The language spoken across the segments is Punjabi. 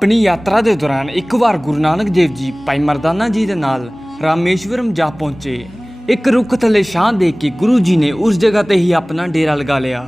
ਆਪਣੀ ਯਾਤਰਾ ਦੇ ਦੌਰਾਨ ਇੱਕ ਵਾਰ ਗੁਰੂ ਨਾਨਕ ਦੇਵ ਜੀ ਭਾਈ ਮਰਦਾਨਾ ਜੀ ਦੇ ਨਾਲ ਰਾਮੇਸ਼ਵਰਮ ਜਾ ਪਹੁੰਚੇ। ਇੱਕ ਰੁੱਖ ਥੱਲੇ ਛਾਂ ਦੇਖ ਕੇ ਗੁਰੂ ਜੀ ਨੇ ਉਸ ਜਗ੍ਹਾ ਤੇ ਹੀ ਆਪਣਾ ਡੇਰਾ ਲਗਾ ਲਿਆ।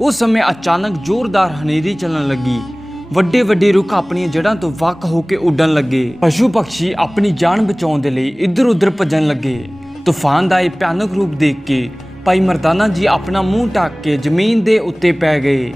ਉਸ ਸਮੇਂ ਅਚਾਨਕ ਜ਼ੋਰਦਾਰ ਹਨੇਰੀ ਚੱਲਣ ਲੱਗੀ। ਵੱਡੇ ਵੱਡੇ ਰੁੱਖ ਆਪਣੀਆਂ ਜੜ੍ਹਾਂ ਤੋਂ ਵੱਖ ਹੋ ਕੇ ਉੱਡਣ ਲੱਗੇ। ਪਸ਼ੂ ਪੰਛੀ ਆਪਣੀ ਜਾਨ ਬਚਾਉਣ ਦੇ ਲਈ ਇੱਧਰ ਉੱਧਰ ਭੱਜਣ ਲੱਗੇ। ਤੂਫਾਨ ਦਾ ਇਹ ਭਿਆਨਕ ਰੂਪ ਦੇਖ ਕੇ ਭਾਈ ਮਰਦਾਨਾ ਜੀ ਆਪਣਾ ਮੂੰਹ ਢੱਕ ਕੇ ਜ਼ਮੀਨ ਦੇ ਉੱਤੇ ਪੈ ਗਏ।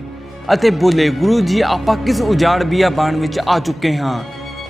ਅਤੇ ਬੋਲੇ, ਗੁਰੂ ਜੀ, ਆਪਾਂ ਕਿਸ ਉਜਾੜ ਬੀਆਬਾਨ ਵਿੱਚ ਆ ਚੁੱਕੇ ਹਾਂ?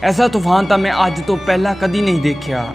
ਐਸਾ ਤੂਫਾਨ ਤਾਂ ਮੈਂ ਅੱਜ ਤੋਂ ਪਹਿਲਾਂ ਕਦੀ ਨਹੀਂ ਦੇਖਿਆ।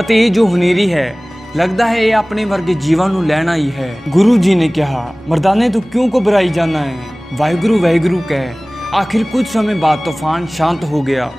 ਅਤੇ ਇਹ ਜੋ ਹਨੇਰੀ ਹੈ, ਲੱਗਦਾ ਹੈ ਇਹ ਆਪਣੇ ਵਰਗੇ ਜੀਵਾਂ ਨੂੰ ਲੈਣਾ ਹੀ ਹੈ। ਗੁਰੂ ਜੀ ਨੇ ਕਿਹਾ, ਮਰਦਾਨੇ, ਤੂੰ ਕਿਉਂ ਘਬਰਾਈ ਜਾਣਾ ਹੈ? ਵਾਹਿਗੁਰੂ ਵਾਹਿਗੁਰੂ ਕਹਿ, ਆਖਿਰ ਕੁਝ ਸਮੇਂ ਬਾਅਦ ਤੂਫਾਨ ਸ਼ਾਂਤ ਹੋ ਗਿਆ,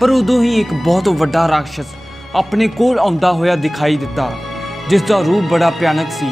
ਪਰ ਉਦੋਂ ਹੀ ਇੱਕ ਬਹੁਤ ਵੱਡਾ ਰਾਖਸ਼ ਆਪਣੇ ਕੋਲ ਆਉਂਦਾ ਹੋਇਆ ਦਿਖਾਈ ਦਿੱਤਾ, ਜਿਸ ਦਾ ਰੂਪ ਬੜਾ ਭਿਆਨਕ ਸੀ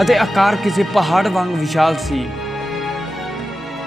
ਅਤੇ ਆਕਾਰ ਕਿਸੇ ਪਹਾੜ ਵਾਂਗ ਵਿਸ਼ਾਲ ਸੀ।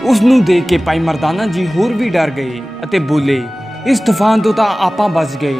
ਉਸ ਨੂੰ ਦੇਖ ਕੇ ਭਾਈ ਮਰਦਾਨਾ ਜੀ ਹੋਰ ਵੀ ਡਰ ਗਏ ਅਤੇ ਬੋਲੇ, ਇਸ ਤੂਫਾਨ ਤੋਂ ਤਾਂ ਆਪਾਂ ਬਚ ਗਏ,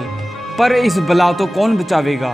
ਪਰ ਇਸ ਬਲਾ ਤੋਂ ਕੌਣ ਬਚਾਵੇਗਾ?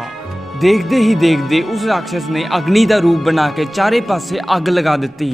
ਦੇਖਦੇ ਹੀ ਦੇਖਦੇ ਉਸ ਰਾਖਸ਼ ਨੇ ਅਗਨੀ ਦਾ ਰੂਪ ਬਣਾ ਕੇ ਚਾਰੇ ਪਾਸੇ ਅੱਗ ਲਗਾ ਦਿੱਤੀ।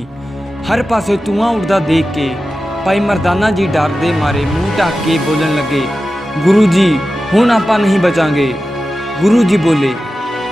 ਹਰ ਪਾਸੇ ਧੂਆਂ ਉੱਡਦਾ ਦੇਖ ਕੇ ਭਾਈ ਮਰਦਾਨਾ ਜੀ ਡਰ ਦੇ ਮਾਰੇ ਮੂੰਹ ਢੱਕ ਕੇ ਬੋਲਣ ਲੱਗੇ, ਗੁਰੂ ਜੀ, ਹੁਣ ਆਪਾਂ ਨਹੀਂ ਬਚਾਂਗੇ। ਗੁਰੂ ਜੀ ਬੋਲੇ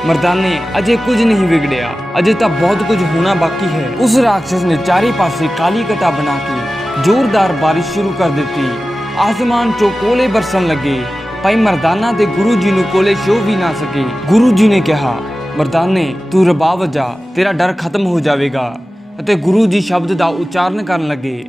ਮਰਦਾਨੇ, ਅਜੇ ਕੁਝ ਨਹੀਂ ਵਿਗੜਿਆ। ਅਜੇ ਤਾਂ ਬਹੁਤ ਕੁਝ ਹੋਣਾ ਬਾਕੀ ਹੈ। ਉਸ ਰਾਖਸ਼ ਨੇ ਚਾਰੇ ਪਾਸੇ ਕਾਲੀ ਕਟਾ ਬਣਾ ਕੇ ਜ਼ੋਰਦਾਰ ਬਾਰਿਸ਼ ਸ਼ੁਰੂ ਕਰ ਦਿੱਤੀ। ਆਸਮਾਨ ਚੋਂ ਕੋਲੇ ਬਰਸਣ ਲੱਗੇ। ਭਾਈ ਮਰਦਾਨਾ ਤੇ ਗੁਰੂ ਜੀ ਨੂੰ ਕੋਲੇ ਸ਼ੋ ਵੀ ਨਾ ਸਕੇ। ਗੁਰੂ ਜੀ ਨੇ ਕਿਹਾ, ਮਰਦਾਨੇ, ਤੂੰ ਰਬਾ ਵਜਾ ਤੇਰਾ ਡਰ ਖਤਮ ਹੋ ਜਾਵੇਗਾ। ਅਤੇ ਗੁਰੂ ਜੀ ਸ਼ਬਦ ਦਾ ਉਚਾਰਨ ਕਰਨ ਲੱਗੇ।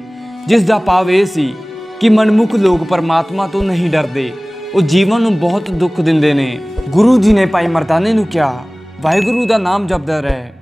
ਜਿਸ ਦਾ ਭਾਵ ਇਹ ਸੀ ਕਿ ਮਨਮੁਖ ਲੋਕ ਪਰਮਾਤਮਾ ਤੋਂ ਨਹੀਂ ਡਰਦੇ। ਉਹ ਜੀਵਨ ਨੂੰ ਬਹੁਤ ਦੁੱਖ ਦਿੰਦੇ ਨੇ। ਗੁਰੂ ਜੀ ਨੇ ਭਾਈ ਮਰਦਾਨੇ ਨੂੰ ਕਿਹਾ, ਵਾਹਿਗੁਰੂ ਦਾ ਨਾਮ ਜਪਦਾ ਰਹਿ।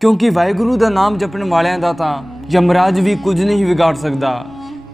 ਕਿਉਂਕਿ ਵਾਹਿਗੁਰੂ ਦਾ ਨਾਮ ਜਪਣ ਵਾਲਿਆਂ ਦਾ ਤਾਂ ਯਮਰਾਜ ਵੀ ਕੁਝ ਨਹੀਂ ਵਿਗਾੜ ਸਕਦਾ।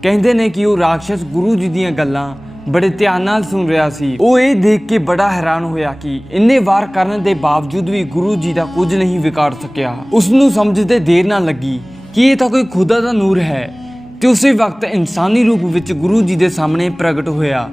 ਕਹਿੰਦੇ ਨੇ ਕਿ ਉਹ ਰਾਖਸ਼ ਗੁਰੂ ਜੀ ਦੀਆਂ ਗੱਲਾਂ ਬੜੇ ਧਿਆਨ ਨਾਲ ਸੁਣ ਰਿਹਾ ਸੀ। ਉਹ ਇਹ ਦੇਖ ਕੇ ਬੜਾ ਹੈਰਾਨ ਹੋਇਆ ਕਿ ਇੰਨੇ ਵਾਰ ਕਰਨ ਦੇ ਬਾਵਜੂਦ ਵੀ ਗੁਰੂ ਜੀ ਦਾ ਕੁਝ ਨਹੀਂ ਵਿਗਾੜ ਸਕਿਆ। ਉਸ ਨੂੰ ਸਮਝਦੇ ਦੇਰ ਨਾ ਲੱਗੀ ਕਿ ਇਹ ਤਾਂ ਕੋਈ ਖੁਦਾ ਦਾ ਨੂਰ ਹੈ। ਤੇ ਉਸੇ ਵਕਤ ਇਨਸਾਨੀ ਰੂਪ ਵਿੱਚ ਗੁਰੂ ਜੀ ਦੇ ਸਾਹਮਣੇ ਪ੍ਰਗਟ ਹੋਇਆ।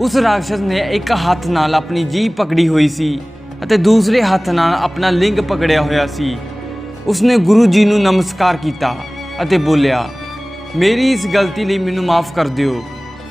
ਉਸ ਰਾਖਸ਼ ਨੇ ਇੱਕ ਹੱਥ ਨਾਲ ਆਪਣੀ ਜੀਭ ਪਕੜੀ ਹੋਈ ਸੀ ਅਤੇ ਦੂਸਰੇ ਹੱਥ ਨਾਲ ਆਪਣਾ ਲਿੰਗ ਪਕੜਿਆ ਹੋਇਆ ਸੀ। ਉਸਨੇ ਗੁਰੂ ਜੀ ਨੂੰ ਨਮਸਕਾਰ ਕੀਤਾ ਅਤੇ ਬੋਲਿਆ, ਮੇਰੀ ਇਸ ਗਲਤੀ ਲਈ ਮੈਨੂੰ ਮਾਫ ਕਰ ਦਿਓ।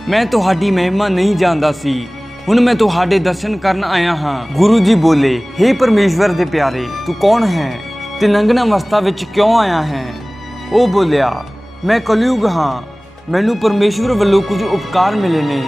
ਮੈਂ ਤੁਹਾਡੀ ਮਹਿਮਾ ਨਹੀਂ ਜਾਣਦਾ ਸੀ। ਹੁਣ ਮੈਂ ਤੁਹਾਡੇ ਦਰਸ਼ਨ ਕਰਨ ਆਇਆ ਹਾਂ। ਗੁਰੂ ਜੀ ਬੋਲੇ हे ਪਰਮੇਸ਼ਵਰ ਦੇ ਪਿਆਰੇ, ਤੂੰ ਕੌਣ ਹੈ? ਤੇ ਨੰਗਨ ਅਵਸਥਾ ਵਿੱਚ ਕਿਉਂ ਆਇਆ ਹੈ? ਉਹ ਬੋਲਿਆ, ਮੈਂ ਕਲਯੁਗ ਹਾਂ। ਮੈਨੂੰ ਪਰਮੇਸ਼ਵਰ ਵੱਲੋਂ ਕੁਝ ਉਪਕਾਰ ਮਿਲੇ ਨੇ।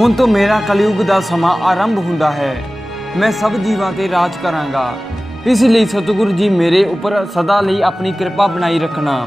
ਹੁਣ ਤੋਂ ਮੇਰਾ ਕਲਯੁਗ ਦਾ ਸਮਾਂ ਆਰੰਭ ਹੁੰਦਾ ਹੈ। ਮੈਂ ਸਭ ਜੀਵਾਂ ਤੇ ਰਾਜ ਕਰਾਂਗਾ। ਇਸ ਲਈ ਸਤਿਗੁਰੂ ਜੀ ਮੇਰੇ ਉੱਪਰ ਸਦਾ ਲਈ ਆਪਣੀ ਕਿਰਪਾ ਬਣਾਈ ਰੱਖਣਾ।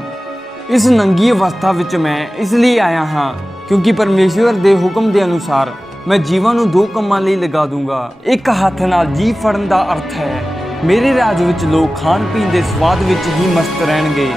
ਇਸ ਨੰਗੀ ਅਵਸਥਾ ਵਿੱਚ ਮੈਂ ਇਸ ਲਈ ਆਇਆ ਹਾਂ ਕਿਉਂਕਿ ਪਰਮੇਸ਼ਵਰ ਦੇ ਹੁਕਮ ਦੇ ਅਨੁਸਾਰ ਮੈਂ ਜੀਵਾਂ ਨੂੰ ਦੋ ਕੰਮਾਂ ਲਈ ਲਗਾ ਦੂੰਗਾ। ਇੱਕ ਹੱਥ ਨਾਲ ਜੀਵ ਫੜਨ ਦਾ ਅਰਥ ਹੈ, ਮੇਰੇ ਰਾਜ ਵਿੱਚ ਲੋਕ ਖਾਣ ਪੀਣ ਦੇ ਸਵਾਦ ਵਿੱਚ ਹੀ ਮਸਤ ਰਹਿਣਗੇ।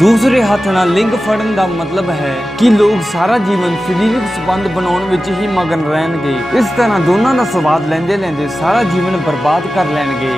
ਦੂਸਰੇ ਹੱਥ ਨਾਲ ਲਿੰਗ ਫੜਨ ਦਾ ਮਤਲਬ ਹੈ ਕਿ ਲੋਕ ਸਾਰਾ ਜੀਵਨ ਸਰੀਰਕ ਸੰਬੰਧ ਬਣਾਉਣ ਵਿੱਚ ਹੀ ਮਗਨ ਰਹਿਣਗੇ। ਇਸ ਤਰ੍ਹਾਂ ਦੋਨਾਂ ਦਾ ਸਵਾਦ ਲੈਂਦੇ ਲੈਂਦੇ ਸਾਰਾ ਜੀਵਨ ਬਰਬਾਦ ਕਰ ਲੈਣਗੇ।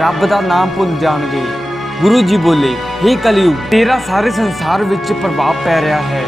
ਰੱਬ ਦਾ ਨਾਮ ਭੁੱਲ ਜਾਣਗੇ। ਗੁਰੂ ਜੀ ਬੋਲੇ हे ਕਲਯੁਗ, ਤੇਰਾ ਸਾਰੇ ਸੰਸਾਰ ਵਿੱਚ ਪ੍ਰਭਾਵ ਪੈ ਰਿਹਾ ਹੈ।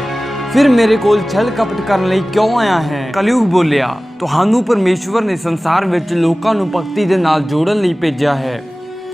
ਫਿਰ ਮੇਰੇ ਕੋਲ ਛਲ ਕਪਟ ਕਰਨ ਲਈ ਕਿਉਂ ਆਇਆ ਹੈ? ਕਲਯੁਗ ਬੋਲਿਆ, ਤੁਹਾਨੂੰ ਪਰਮੇਸ਼ਵਰ ਨੇ ਸੰਸਾਰ ਵਿੱਚ ਲੋਕਾਂ ਨੂੰ ਭਗਤੀ ਦੇ ਨਾਲ ਜੋੜਨ ਲਈ ਭੇਜਿਆ ਹੈ।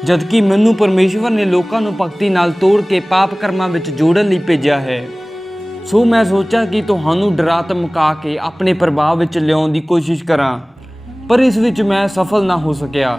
ਜਦਕਿ ਮੈਨੂੰ ਪਰਮੇਸ਼ਵਰ ਨੇ ਲੋਕਾਂ ਨੂੰ ਭਗਤੀ ਨਾਲ ਤੋੜ ਕੇ ਪਾਪ ਕਰਮਾਂ ਵਿੱਚ ਜੋੜਨ ਲਈ ਭੇਜਿਆ ਹੈ। ਸੋ ਮੈਂ ਸੋਚਿਆ ਕਿ ਤੁਹਾਨੂੰ ਡਰਾ ਧਮਕਾ ਕੇ ਆਪਣੇ ਪ੍ਰਭਾਵ ਵਿੱਚ ਲਿਆਉਣ ਦੀ ਕੋਸ਼ਿਸ਼ ਕਰਾਂ, ਪਰ ਇਸ ਵਿੱਚ ਮੈਂ ਸਫਲ ਨਾ ਹੋ ਸਕਿਆ।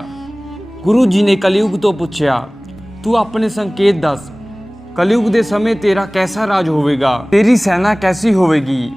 ਗੁਰੂ ਜੀ ਨੇ ਕਲਯੁਗ ਤੋਂ ਪੁੱਛਿਆ, ਤੂੰ ਆਪਣੇ ਸੰਕੇਤ ਦੱਸ, ਕਲਯੁਗ ਦੇ ਸਮੇਂ ਤੇਰਾ ਕੈਸਾ ਰਾਜ ਹੋਵੇਗਾ? ਤੇਰੀ ਸੈਨਾ ਕੈਸੀ ਹੋਵੇਗੀ?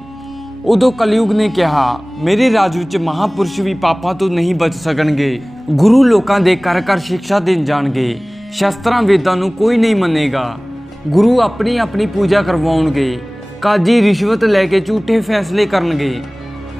ਉਦੋਂ ਕਲਯੁਗ ਨੇ ਕਿਹਾ, ਮੇਰੇ ਰਾਜ ਵਿੱਚ ਮਹਾਪੁਰਸ਼ ਵੀ ਪਾਪਾਂ ਤੋਂ ਨਹੀਂ ਬਚ ਸਕਣਗੇ। ਗੁਰੂ ਲੋਕਾਂ ਦੇ ਕਰ ਕਰ ਸਿੱਖਿਆ ਦੇਣ ਜਾਣਗੇ। ਸ਼ਸਤਰਾਂ ਵੇਦਾਂ ਨੂੰ ਕੋਈ ਨਹੀਂ ਮੰਨੇਗਾ। ਗੁਰੂ ਆਪਣੀ ਆਪਣੀ ਪੂਜਾ ਕਰਵਾਉਣਗੇ। ਕਾਜੀ ਰਿਸ਼ਵਤ ਲੈ ਕੇ ਝੂਠੇ ਫੈਸਲੇ ਕਰਨਗੇ।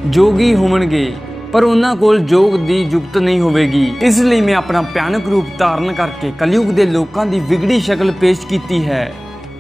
ਜੋਗੀ ਹੋਣਗੇ ਪਰ ਉਹਨਾਂ ਕੋਲ ਜੋਗ ਦੀ ਯੁਕਤ ਨਹੀਂ ਹੋਵੇਗੀ। ਇਸ ਲਈ ਮੈਂ ਆਪਣਾ ਭਿਆਨਕ ਰੂਪ ਧਾਰਨ ਕਰਕੇ ਕਲਯੁਗ ਦੇ ਲੋਕਾਂ ਦੀ ਵਿਗੜੀ ਸ਼ਕਲ ਪੇਸ਼ ਕੀਤੀ ਹੈ।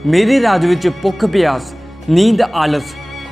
ਮੇਰੇ ਰਾਜ ਵਿੱਚ ਭੁੱਖ ਪਿਆਸ ਨੀਂਦ ਆਲਸ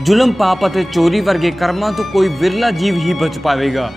ਜ਼ੁਲਮ ਪਾਪ ਅਤੇ ਚੋਰੀ ਵਰਗੇ ਕਰਮਾਂ ਤੋਂ ਕੋਈ ਵਿਰਲਾ ਜੀਵ ਹੀ ਬਚ ਪਾਵੇਗਾ।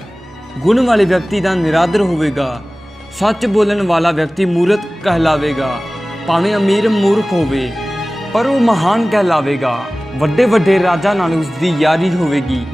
ਗੁਣ ਵਾਲੇ ਵਿਅਕਤੀ ਦਾ ਨਿਰਾਦਰ ਹੋਵੇਗਾ। ਸੱਚ ਬੋਲਣ ਵਾਲਾ ਵਿਅਕਤੀ ਮੂਰਤ ਕਹਿਲਾਵੇਗਾ। ਭਾਵੇਂ ਅਮੀਰ ਮੂਰਖ ਹੋਵੇ, ਪਰ ਉਹ ਮਹਾਨ ਕਹਿਲਾਵੇਗਾ। ਵੱਡੇ ਵੱਡੇ ਰਾਜਾਂ ਨਾਲ ਉਸ ਦੀ ਯਾਰੀ ਹੋਵੇਗੀ।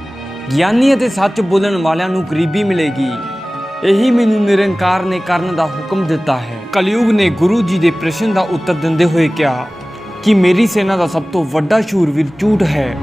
ਗਿਆਨੀ ਅਤੇ ਸੱਚ ਬੋਲਣ ਵਾਲਿਆਂ ਨੂੰ ਗਰੀਬੀ ਮਿਲੇਗੀ। ਇਹੀ ਮੈਨੂੰ ਨਿਰੰਕਾਰ ਨੇ ਕਰਨ ਦਾ ਹੁਕਮ ਦਿੱਤਾ ਹੈ। ਕਲਯੁਗ ਨੇ ਗੁਰੂ ਜੀ ਦੇ ਪ੍ਰਸ਼ਨ ਦਾ ਉੱਤਰ ਦਿੰਦੇ ਹੋਏ ਕਿਹਾ ਕਿ ਮੇਰੀ ਸੈਨਾ ਦਾ ਸਭ ਤੋਂ ਵੱਡਾ ਸ਼ੂਰਵੀਰ ਝੂਠ ਹੈ,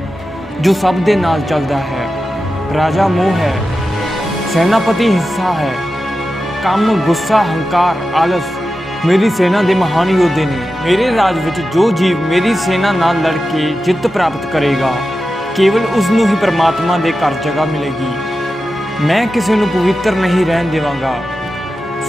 ਜੋ ਸਭ ਦੇ ਨਾਲ ਚੱਲਦਾ ਹੈ। ਰਾਜਾ ਮੋਹ ਹੈ, ਸੈਨਾਪਤੀ ਹਿੱਸਾ ਹੈ, ਕੰਮ, ਗੁੱਸਾ, ਹੰਕਾਰ, ਆਲਸ, ਮੇਰੀ ਸੈਨਾ ਦੇ ਮਹਾਨ ਯੋਧੇ ਨੇ। ਮੇਰੇ ਰਾਜ ਵਿੱਚ ਜੋ ਜੀਵ ਮੇਰੀ ਸੈਨਾ ਨਾਲ ਲੜ ਕੇ ਜਿੱਤ ਪ੍ਰਾਪਤ ਕਰੇਗਾ, ਕੇਵਲ ਉਸ ਨੂੰ ਹੀ ਪਰਮਾਤਮਾ ਦੇ ਘਰ ਜਗ੍ਹਾ ਮਿਲੇਗੀ। ਮੈਂ ਕਿਸੇ ਨੂੰ ਪਵਿੱਤਰ ਨਹੀਂ ਰਹਿਣ ਦੇਵਾਂਗਾ,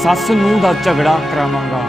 ਸੱਸ ਨੂੰ ਦਾ ਝਗੜਾ ਕਰਾਵਾਂਗਾ।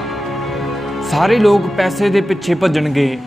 ਸਾਰੇ ਲੋਕ ਪੈਸੇ ਦੇ ਪਿੱਛੇ ਭੱਜਣਗੇ।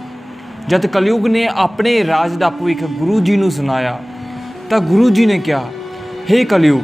ਜਦ ਕਲਯੁਗ ਨੇ ਆਪਣੇ ਰਾਜ ਦਾ ਭਵਿੱਖ ਗੁਰੂ ਜੀ ਨੂੰ ਸੁਣਾਇਆ, ਤਾਂ ਗੁਰੂ ਜੀ ਨੇ ਕਿਹਾ, ਹੇ ਕਲਯੁਗ,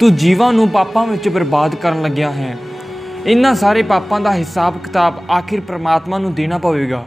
ਤੂੰ ਜੀਵਾਂ ਨੂੰ ਪਾਪਾਂ ਵਿੱਚ ਬਰਬਾਦ ਕਰਨ ਲੱਗਿਆ ਹੈ। ਇਹਨਾਂ ਸਾਰੇ ਪਾਪਾਂ ਦਾ ਹਿਸਾਬ ਕਿਤਾਬ ਆਖਿਰ ਪ੍ਰਮਾਤਮਾ ਨੂੰ ਦੇਣਾ ਪਵੇਗਾ,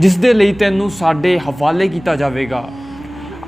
ਜਿਸ ਦੇ ਲਈ ਤੈਨੂੰ ਸਾਡੇ ਹਵਾਲੇ ਕੀਤਾ ਜਾਵੇਗਾ।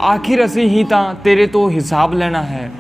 ਆਖਿਰ ਅਸੀਂ ਹੀ ਤਾਂ ਤੇਰੇ ਤੋਂ ਹਿਸਾਬ ਲੈਣਾ ਹੈ।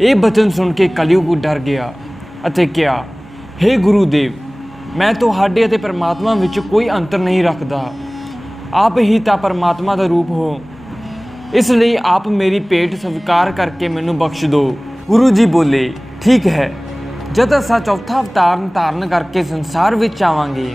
ਇਹ ਬਚਨ ਸੁਣ ਕੇ ਕਲਯੁਗ ਡਰ ਗਿਆ ਅਤੇ ਕਿਹਾ हे ਗੁਰੂ ਦੇਵ ਮੈਂ ਤੁਹਾਡੇ ਅਤੇ ਪਰਮਾਤਮਾ ਵਿੱਚ ਕੋਈ ਅੰਤਰ ਨਹੀਂ ਰੱਖਦਾ। ਆਪ ਹੀ ਤਾਂ ਪਰਮਾਤਮਾ ਦਾ ਰੂਪ ਹੋ। ਇਸ ਲਈ ਆਪ ਮੇਰੀ ਭੇਟ ਸਵੀਕਾਰ ਕਰਕੇ ਮੈਨੂੰ ਬਖਸ਼ ਦਿਓ। ਗੁਰੂ ਜੀ ਬੋਲੇ, ਠੀਕ ਹੈ, ਜਦ ਅਸਾਂ ਚੌਥਾ ਅਵਤਾਰ ਧਾਰਨ ਕਰਕੇ ਸੰਸਾਰ ਵਿੱਚ ਆਵਾਂਗੇ,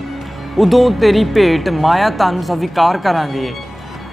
ਉਦੋਂ ਤੇਰੀ ਭੇਟ ਮਾਇਆ ਤਨ ਸਵੀਕਾਰ ਕਰਾਂਗੇ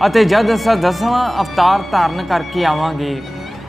ਅਤੇ ਜਦ ਅਸਾਂ ਦਸਵਾਂ ਅਵਤਾਰ ਧਾਰਨ ਕਰਕੇ ਆਵਾਂਗੇ,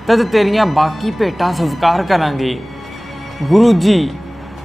ਤਦ ਤੇਰੀਆਂ ਬਾਕੀ ਭੇਟਾਂ ਸਵੀਕਾਰ ਕਰਾਂਗੇ। ਗੁਰੂ ਜੀ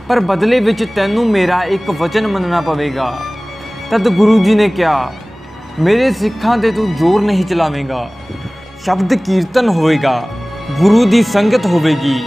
ਪਰ ਬਦਲੇ ਵਿੱਚ ਤੈਨੂੰ ਮੇਰਾ ਇੱਕ ਵਚਨ ਮੰਨਣਾ ਪਵੇਗਾ। ਤਦ ਗੁਰੂ ਜੀ ਨੇ ਕਿਹਾ, ਮੇਰੇ ਸਿੱਖਾਂ ਤੇ ਤੂੰ ਜ਼ੋਰ ਨਹੀਂ ਚਲਾਵੇਂਗਾ। ਸ਼ਬਦ ਕੀਰਤਨ ਹੋਵੇਗਾ, ਗੁਰੂ ਦੀ ਸੰਗਤ ਹੋਵੇਗੀ,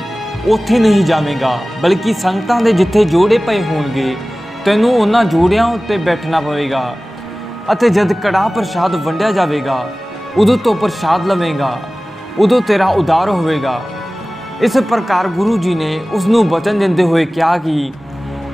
ਉੱਥੇ ਨਹੀਂ ਜਾਵੇਂਗਾ, ਬਲਕਿ ਸੰਗਤਾਂ ਦੇ ਜਿੱਥੇ ਜੋੜੇ ਪਏ ਹੋਣਗੇ, ਤੈਨੂੰ ਉਹਨਾਂ ਜੋੜਿਆਂ ਉੱਤੇ ਬੈਠਣਾ ਪਵੇਗਾ। ਅਤੇ ਜਦ ਕੜਾ ਪ੍ਰਸ਼ਾਦ ਵੰਡਿਆ ਜਾਵੇਗਾ, ਉਦੋਂ ਤੋਂ ਪ੍ਰਸ਼ਾਦ ਲਵੇਂਗਾ, ਉਦੋਂ ਤੇਰਾ ਉਦਾਰ ਹੋਵੇਗਾ। ਇਸ ਪ੍ਰਕਾਰ ਗੁਰੂ ਜੀ ਨੇ ਉਸ ਨੂੰ ਬਚਨ ਦਿੰਦੇ ਹੋਏ ਕਿਹਾ ਕਿ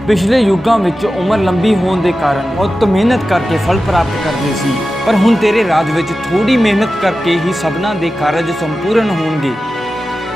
ਪਿਛਲੇ ਯੁੱਗਾਂ ਵਿੱਚ ਉਮਰ ਲੰਬੀ ਹੋਣ ਦੇ ਕਾਰਨ ਬਹੁਤ ਮਿਹਨਤ ਕਰਕੇ ਫਲ ਪ੍ਰਾਪਤ ਕਰਦੇ ਸੀ, ਪਰ ਹੁਣ ਤੇਰੇ ਰਾਜ ਵਿੱਚ ਥੋੜੀ ਮਿਹਨਤ ਕਰਕੇ ਹੀ ਸਭਨਾਂ ਦੇ ਕਾਰਜ ਸੰਪੂਰਨ ਹੋਣਗੇ।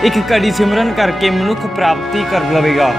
ਇੱਕ ਘੜੀ ਸਿਮਰਨ ਕਰਕੇ ਮਨੁੱਖ ਪ੍ਰਾਪਤੀ ਕਰ ਲਵੇਗਾ।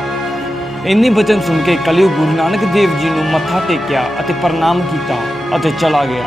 ਇੰਨੇ ਬਚਨ ਸੁਣ ਕੇ ਕਲਯੁਗ ਗੁਰੂ ਨਾਨਕ ਦੇਵ ਜੀ ਨੂੰ ਮੱਥਾ ਟੇਕਿਆ ਅਤੇ ਪ੍ਰਣਾਮ ਕੀਤਾ ਅਤੇ ਚਲਾ ਗਿਆ।